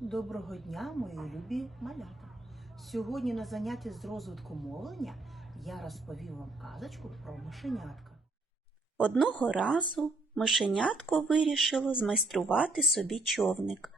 Доброго дня, мої любі малята! Сьогодні на занятті з розвитку мовлення я розповім вам казочку про мишенятка. Одного разу мишенятко вирішило змайструвати собі човник.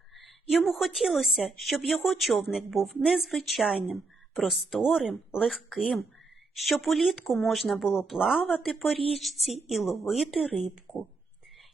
Йому хотілося, щоб його човник був незвичайним, просторим, легким, щоб улітку можна було плавати по річці і ловити рибку.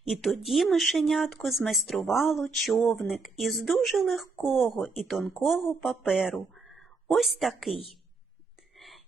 І тоді мишенятко змайструвало човник із дуже легкого і тонкого паперу. Ось такий.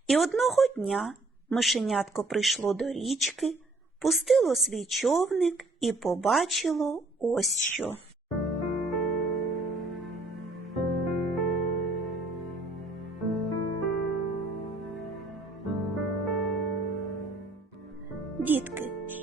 І одного дня мишенятко прийшло до річки, пустило свій човник і побачило ось що.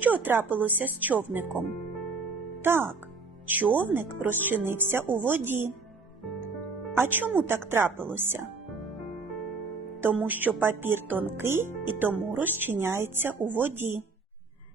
Що трапилося з човником? Так, човник розчинився у воді. А чому так трапилося? Тому що папір тонкий і тому розчиняється у воді.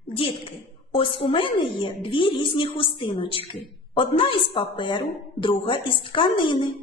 Дітки, ось у мене є дві різні хустиночки. Одна із паперу, друга із тканини.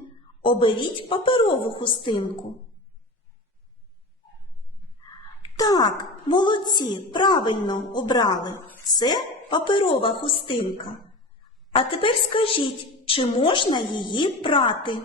Оберіть паперову хустинку. Так, молодці, правильно обрали. Це паперова хустинка. А тепер скажіть, чи можна її прати?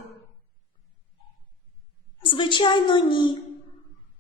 Звичайно, ні.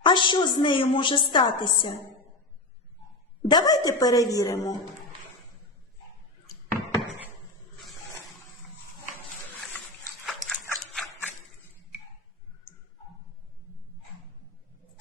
А що з нею може статися? Давайте перевіримо.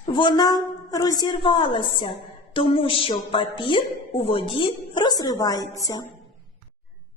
Вона розірвалася, тому що папір у воді розривається.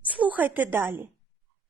Слухайте далі.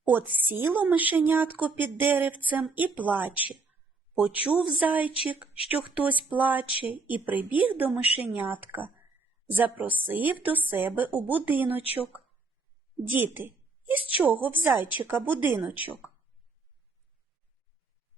От сіло мишенятко під деревцем і плаче. Почув зайчик, що хтось плаче, і прибіг до мишенятка, запросив до себе у будиночок. Діти, із чого в зайчика будиночок?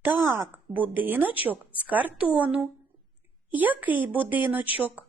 Так, будиночок з картону. Який будиночок?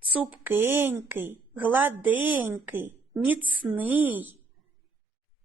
Цупкенький, гладенький, міцний.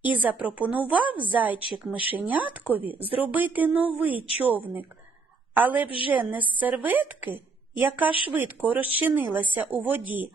І запропонував зайчик мишеняткові зробити новий човник, але вже не з серветки, яка швидко розчинилася у воді,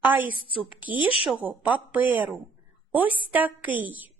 а із цупкішого паперу. Ось такий.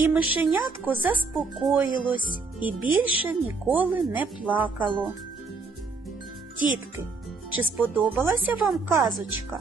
І мишенятко заспокоїлось і більше ніколи не плакало. Тітки, чи сподобалася вам казочка?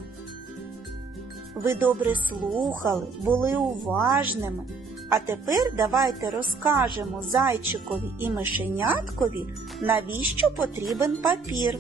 Ви добре слухали, були уважними. А тепер давайте розкажемо зайчикові і мишеняткові, навіщо потрібен папір.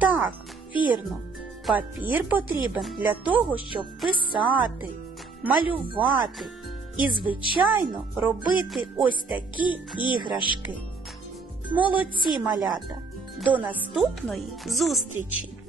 Так, вірно, папір потрібен для того, щоб писати, малювати і, звичайно, робити ось такі іграшки. Молодці малята! До наступної зустрічі!